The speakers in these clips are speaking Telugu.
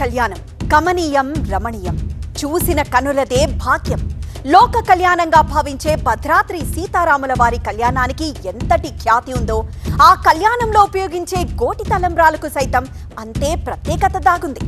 కళ్యాణం. కమనీయం రమణీయం. చూసిన కనులదే భాగ్యం. లోక కళ్యాణంగా భావించే భద్రాద్రి సీతారాముల వారి కళ్యాణానికి ఎంతటి ఖ్యాతి ఉందో ఆ కళ్యాణంలో ఉపయోగించే గోటి తలంబ్రాలకు సైతం అంతే ప్రత్యేకత దాగుంది.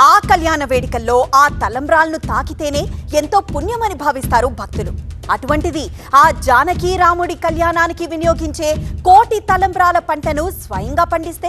ఆ కళ్యాణ వేడుకల్లో ఆ తలంబ్రాలను తాకితేనే ఎంతో పుణ్యమని భావిస్తారు భక్తులు. అటువంటిది ఆ జానకి రాముడి కళ్యాణానికి వినియోగించే కోటి తలంబ్రాల పంటను స్వయంగా పండిస్తే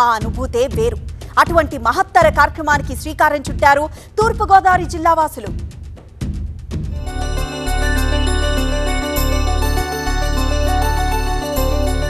ఆ అనుభూతే వేరు. అటువంటి మహత్తర కార్యక్రమానికి శ్రీకారం చుట్టారు తూర్పుగోదావరి జిల్లా వాసులు.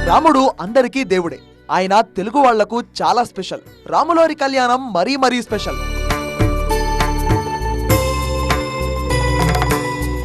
రాముడు అందరికీ దేవుడే. ఆయన తెలుగు వాళ్ళకు చాలా స్పెషల్. రాములోరి కళ్యాణం మరీ మరీ స్పెషల్.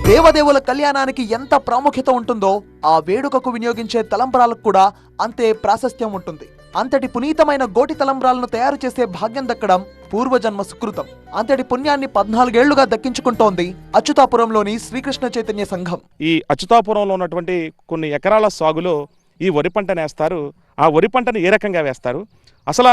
దేవదేవుల కళ్యాణానికి ఎంత ప్రాముఖ్యత ఉంటుందో ఆ వేడుకకు వినియోగించే తలంబరాలకు కూడా అంతే ప్రాశస్త్యం ఉంటుంది. అంతటి పునీతమైన గోటి తలంబ్రాలను తయారు చేసే భాగ్యం దక్కడం పూర్వజన్మ సుకృతం. అంతటి పుణ్యాన్ని పద్నాలుగేళ్ళుగా దక్కించుకుంటోంది అచ్యుతాపురంలోని శ్రీకృష్ణ చైతన్య సంఘం. ఈ అచ్యుతాపురంలో ఉన్నటువంటి కొన్ని ఎకరాల సాగులో ఈ వరి పంటను వేస్తారు ఆ వరి పంటను ఏ రకంగా వేస్తారు? అసలు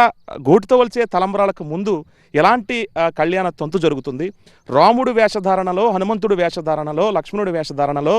గోటితో వలిచే తలంబరాలకు ముందు ఎలాంటి కళ్యాణ తంతు జరుగుతుంది? రాముడు వేషధారణలో హనుమంతుడు వేషధారణలో లక్ష్మణుడు వేషధారణలో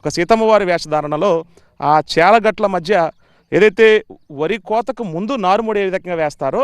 ఒక సీతమ్మవారి వేషధారణలో ఆ చేలగట్ల మధ్య ఏదైతే వరి కోతకు ముందు నారుమడి ఏ విధంగా వేస్తారో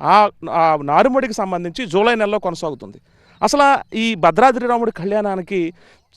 ఆ ఆ నారుమడికి సంబంధించి జూలై నెలలో కొనసాగుతుంది. అసలు ఈ భద్రాద్రి రాముడి కళ్యాణానికి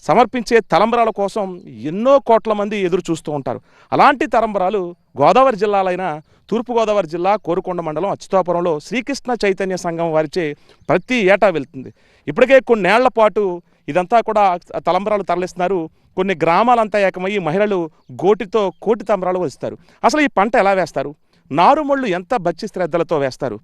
సమర్పించే తలంబరాల కోసం ఎన్నో కోట్ల మంది ఎదురు చూస్తూ ఉంటారు. అలాంటి తలంబరాలు గోదావరి జిల్లాలైన తూర్పుగోదావరి జిల్లా కోరుకొండ మండలం అచ్యుతాపురంలో శ్రీకృష్ణ చైతన్య సంఘం వారిచే ప్రతి ఏటా వెళ్తుంది. ఇప్పటికే కొన్నేళ్ళ పాటు ఇదంతా కూడా తలంబరాలు తరలిస్తున్నారు. కొన్ని గ్రామాలంతా ఏకమయ్యి మహిళలు గోటితో కోటి తమరాలు వస్తారు అసలు ఈ పంట ఎలా వేస్తారు? నారుమళ్ళు ఎంత భక్తి శ్రద్ధలతో వేస్తారు?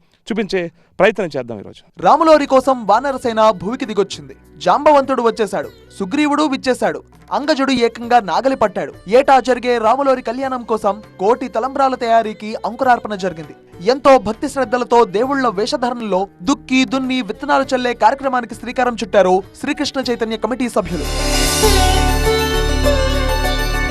చూపించే ప్రయత్నం చేద్దాం ఈరోజు. రాములోరి కోసం వానరసేన భూమికి దిగొచ్చింది. జాంబవంతుడు వచ్చేశాడు. సుగ్రీవుడు విచ్చేశాడు. అంగజుడు ఏకంగా నాగలి పట్టాడు. ఏటా జరిగే రాములోరి కళ్యాణం కోసం కోటి తలంబ్రాల తయారీకి అంకురార్పణ జరిగింది. ఎంతో భక్తి శ్రద్ధలతో దేవుళ్ళ వేషధారణలో దుక్కి దున్ని విత్తనాలు చల్లే కార్యక్రమానికి శ్రీకారం చుట్టారు శ్రీకృష్ణ చైతన్య కమిటీ సభ్యులు.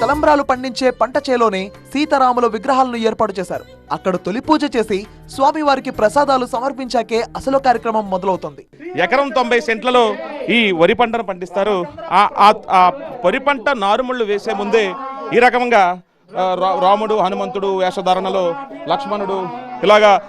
తలంబ్రాలు పండించే పంట చేలోనే సీతారాముల విగ్రహాలను ఏర్పాటు చేశారు. అక్కడ తొలి పూజ చేసి స్వామివారికి ప్రసాదాలు సమర్పించాకే అసలు కార్యక్రమం మొదలవుతుంది. ఎకరం తొంభై సెంట్లలో ఈ వరి పంటను పండిస్తారు. ఆ ఆ- వరి పంట నారుమళ్ళు వేసే ముందే ఈ రకంగా రా- రాముడు హనుమంతుడు వేషధారణలో లక్ష్మణుడు ఇలాగా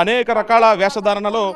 అనేక రకాల వేషధారణలో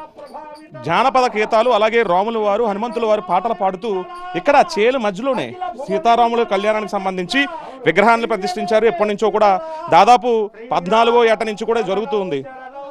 జానపద గీతాలు అలాగే రాముల వారు హనుమంతుల వారు పాటలు పాడుతూ ఇక్కడ చేలు మధ్యలోనే సీతారాముల కళ్యాణానికి సంబంధించి విగ్రహాన్ని ప్రతిష్ఠించారు. ఎప్పటి నుంచో కూడా దాదాపు పద్నాలుగో ఏట నుంచి కూడా జరుగుతూ ఉంది.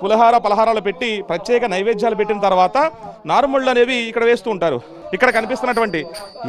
పులిహార పలహారాలు పెట్టి ప్రత్యేక నైవేద్యాలు పెట్టిన తర్వాత నారుమళ్ళు అనేవి ఇక్కడ వేస్తూ ఉంటారు. ఇక్కడ కనిపిస్తున్నటువంటి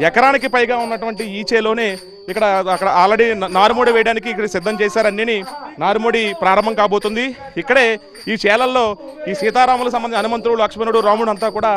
ఎకరానికి పైగా ఉన్నటువంటి ఈ చేలోనే ఇక్కడ అక్కడ ఆల్రెడీ నారుమూడి వేయడానికి ఇక్కడ సిద్ధం చేశారు అన్నిని. ప్రారంభం కాబోతుంది. ఇక్కడే ఈ చేలల్లో ఈ సీతారాములకు సంబంధించి హనుమంతుడు లక్ష్మణుడు రాముడు అంతా కూడా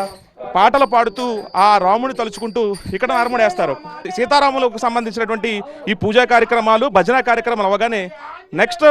పాటలు పాడుతూ ఆ రాముని తలుచుకుంటూ ఇక్కడ నారుముడి వేస్తారు. సీతారాములకు సంబంధించినటువంటి ఈ పూజా కార్యక్రమాలు భజన కార్యక్రమాలు అవగానే నెక్స్ట్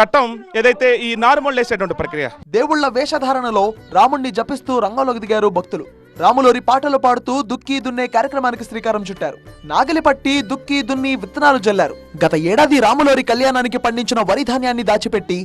ఘట్టం ఏదైతే ఈ నారుమళ్ళు వేసేటువంటి ప్రక్రియ. దేవుళ్ళ వేషధారణలో రాముణ్ణి జపిస్తూ రంగంలోకి దిగారు భక్తులు. రాములోరి పాటలు పాడుతూ దుక్కి దున్నే కార్యక్రమానికి శ్రీకారం చుట్టారు. నాగలి పట్టి దుక్కి దున్ని విత్తనాలు జల్లారు. గత ఏడాది రాములోరి కళ్యాణానికి పండించిన వరి ధాన్యాన్ని దాచిపెట్టి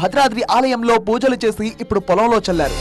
భద్రాద్రి ఆలయంలో పూజలు చేసి ఇప్పుడు పొలంలో చల్లారు.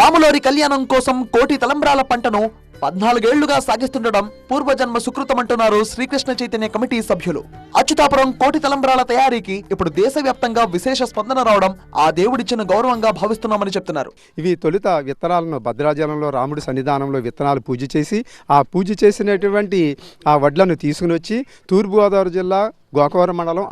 రాములోరి కళ్యాణం కోసం కోటి తలంబ్రాల పంటను పద్నాలుగేళ్ళుగా సాగిస్తుండడం పూర్వజన్మ సుకృతమంటున్నారు శ్రీకృష్ణ చైతన్య కమిటీ సభ్యులు. అచ్యుతాపురం కోటి తలంబ్రాల తయారీకి ఇప్పుడు దేశవ్యాప్తంగా విశేష స్పందన రావడం ఆ దేవుడిచ్చిన గౌరవంగా భావిస్తున్నామని చెప్తున్నారు. ఇవి తొలుత విత్తనాలను భద్రాచలంలో రాముడి సన్నిధానంలో విత్తనాలు పూజ చేసి ఆ పూజ చేసినటువంటి ఆ వడ్లను తీసుకుని వచ్చి తూర్పుగోదావరి జిల్లా గోకవరం మండలం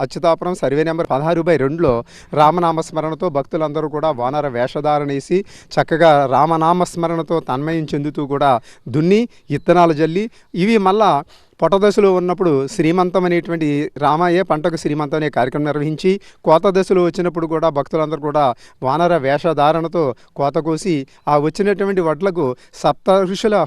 అచ్యుతాపురం సర్వే నెంబర్ పదహారు బై రెండులో రామనామస్మరణతో భక్తులందరూ కూడా వానర వేషధారణేసి చక్కగా రామనామస్మరణతో తన్మయం చెందుతూ కూడా దున్ని ఇత్తనాలు జల్లి ఇవి మళ్ళా పొట దశలో ఉన్నప్పుడు శ్రీమంతం అనేటువంటి రామయ్య పంటకు శ్రీమంతం అనే కార్యక్రమం నిర్వహించి కోత దశలో వచ్చినప్పుడు కూడా భక్తులందరూ కూడా వానర వేషధారణతో కోత కోసి ఆ వచ్చినటువంటి వడ్లకు సప్త ఋషుల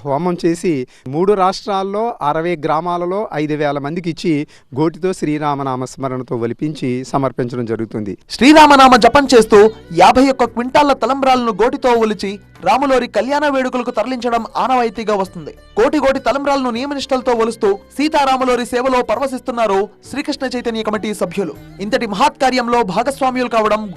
హోమం చేసి మూడు రాష్ట్రాల్లో అరవై గ్రామాలలో ఐదు వేల మందికి ఇచ్చి గోటితో శ్రీరామనామ స్మరణతో ఒలిపించి సమర్పించడం జరుగుతుంది. శ్రీరామనామ జపం చేస్తూ యాభై ఒక్క క్వింటాళ్ళ తలంబ్రాలను గోటితో ఒలిచి రాములోరి కళ్యాణ వేడుకలకు తరలించడం ఆనవాయితీగా వస్తుంది. కోటి కోటి తలంబ్రాలను నియమనిష్టలతో ఒలుస్తూ సీతారాములోరి సేవలో పరవశిస్తున్నారు శ్రీకృష్ణ చైతన్య కమిటీ సభ్యులు. ఇంతటి మహత్కార్యంలో భాగస్వామ్యులు కావడం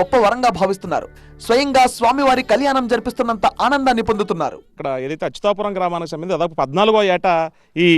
గొప్ప వరంగా భావిస్తున్నారు. స్వయంగా స్వామివారి కళ్యాణం జరిపిస్తున్నంత ఆనందాన్ని పొందుతున్నారు. ఇక్కడ ఏదైతే అచ్యుతాపురం గ్రామానికి సంబంధించి దాదాపు పద్నాలుగో ఏట ఈ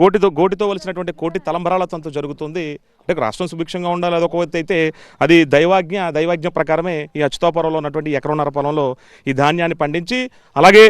కోటితో గోటితో వలిసినటువంటి కోటి తలంబరాల జరుగుతుంది. అంటే రాష్ట్రం సుభిక్షంగా ఉండాలి అదొక ఎత్తు అయితే అది దైవాజ్ఞ దైవాజ్ఞ ప్రకారమే ఈ అచ్యుతాపురంలో ఉన్నటువంటి ఈ ఎకరన్నర పొలంలో ఈ ధాన్యాన్ని పండించి అలాగే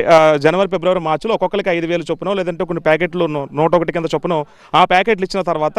జనవరి ఫిబ్రవరి మార్చిలో ఒక్కొక్కరికి ఐదు వేలు చొప్పున లేదంటే కొన్ని ప్యాకెట్లు నూట ఒకటి కింద చొప్పున ఆ ప్యాకెట్లు ఇచ్చిన తర్వాత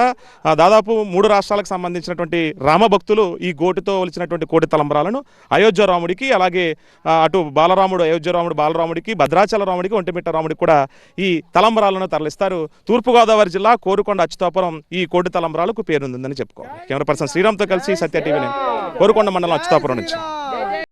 దాదాపు మూడు రాష్ట్రాలకు సంబంధించినటువంటి రామభక్తులు ఈ గోటితో వలిచినటువంటి కోటి తలంబరాలను అయోధ్య రాముడికి అలాగే అటు బాలరాముడు అయోధ్య రాముడు బాలరాముడికి భద్రాచల రాముడికి ఒంటిమిట్ట రాముడికి కూడా ఈ తలంబరాలను తరలిస్తారు. తూర్పుగోదావరి జిల్లా కోరుకొండ అచ్యుతాపురం ఈ కోటి తలంబరాలకు ఉందని చెప్పుకోవాలి కెమెరా పర్సన్ శ్రీరామ్తో కలిసి సత్య టీవీ నేను కోరుకొండ మండలం అచ్యుతాపురం నుంచి.